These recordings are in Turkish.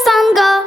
Pazanga.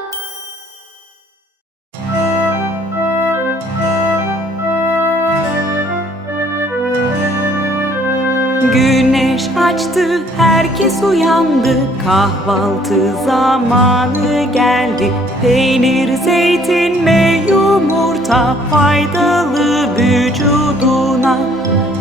Güneş açtı, herkes uyandı. Kahvaltı zamanı geldi. Peynir, zeytin ve yumurta faydalı vücuduna.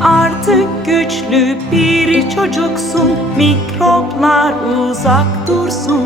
Artık güçlü bir çocuksun. Mikroplar uzak dursun.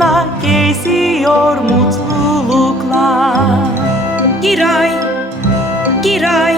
Vücudunda geziyor mutlulukla. Giray Giray.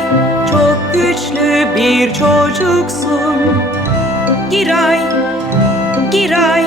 Çok güçlü bir çocuksun. Giray Giray.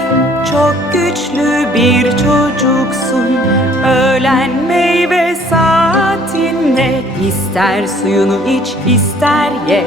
Çok güçlü bir çocuksun. Öğlen meyve saatinde ister suyunu iç ister ye.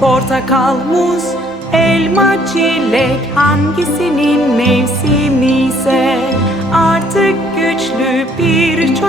Portakal, muz, elma, çilek hangisinin mevsimi ise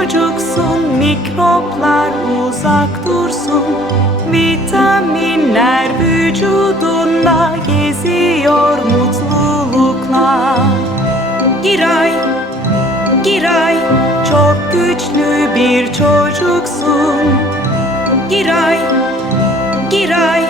çocuksun Mikroplar uzak dursun. Vitaminler vücudunda geziyor mutlulukla Giray, Giray çok güçlü bir çocuksun. Giray, Giray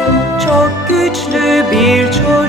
çok güçlü bir çocuksun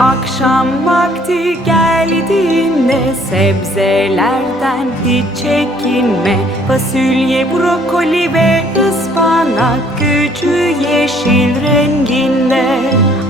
Akşam vakti geldiğinde sebzelerden hiç çekinme. Fasulye, brokoli ve ıspanak gücü yeşil renginde.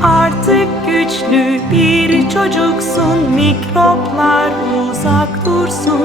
Artık güçlü bir çocuksun Mikroplar uzak dursun.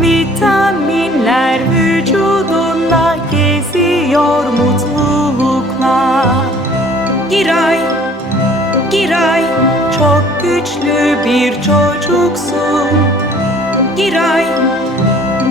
Vitaminler vücudunda geziyor mutlulukla. Giray, Giray güçlü bir çocuksun. Giray,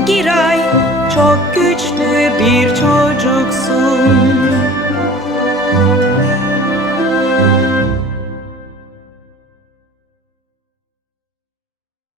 Giray çok güçlü bir çocuksun